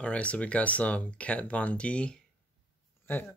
All right, so we got some Kat Von D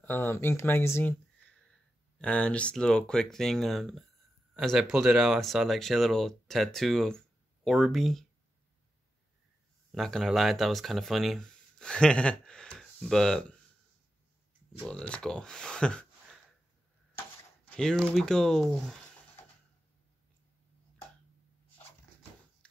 um, Ink magazine, and just a little quick thing. Um, as I pulled it out, I saw like she had a little tattoo of Orby. Not gonna lie, that was kind of funny, but well, let's go. Here we go.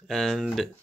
And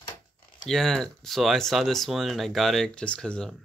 yeah, so I saw this one and I got it just because um,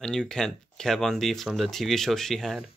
I knew Kat, Kat D from the TV show she had.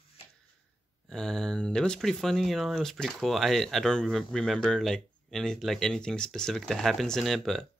And it was pretty funny, you know, it was pretty cool. I, I don't re- remember like any like anything specific that happens in it, but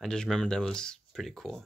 I just remember that was pretty cool.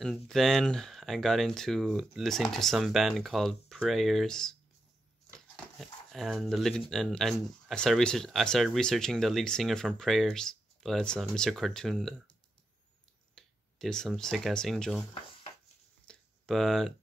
And then I got into listening to some band called Prayers. And the lead, and and I started research I started researching the lead singer from Prayers well, that's uh, Mr. Cartoon. Did some sick ass angel. But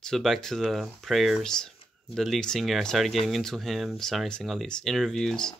so back to the prayers. The lead singer, I started getting into him, started seeing all these interviews.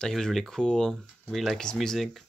That he was really cool, really like his music.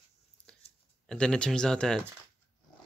And then it turns out that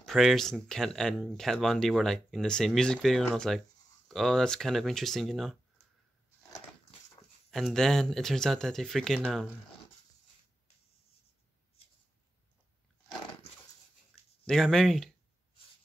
prayers and Kat and Kat Von D were like in the same music video, and I was like, oh, that's kind of interesting, you know. And then it turns out that they freaking um they got married.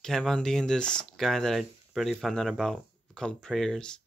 Kat Von D and this guy that I barely found out about called Prayers.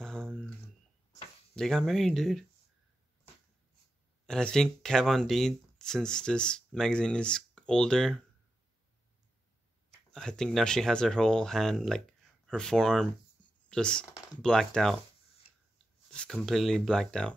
Um, they got married, dude. And I think Kat Von D, since this magazine is older, I think now she has her whole hand, like her forearm, just blacked out, just completely blacked out.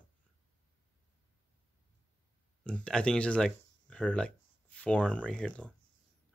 I think it's just like her like forearm right here though.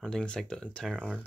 I think it's like the entire arm.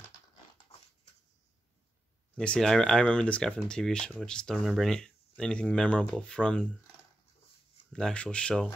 You see, I, I remember this guy from the TV show. I just don't remember any anything memorable from the actual show.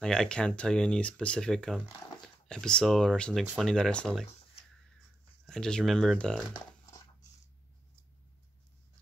Like I can't tell you any specific um, episode or something funny that I saw. Like I just remember the.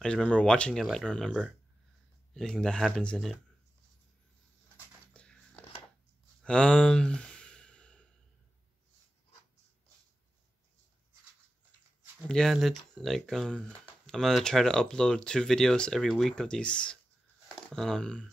I just remember watching it, but I don't remember anything that happens in it. Um. Yeah like um i'm gonna try to upload two videos every week of these um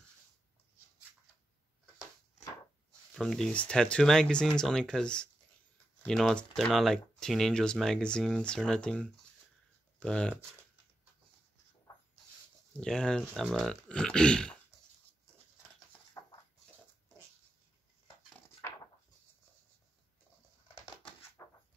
from these tattoo magazines only because you know they're not like teen angels magazines or nothing. But yeah i'm a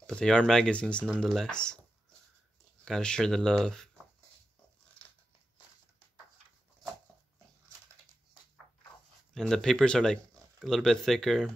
but they are magazines nonetheless Gotta share the love. And the papers are like a little bit thicker.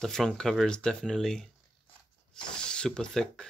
The front cover is definitely super thick.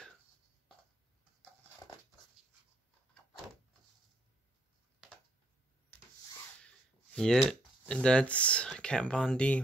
Yeah, and that's Kat Von D.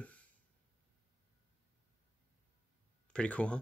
Pretty cool, huh?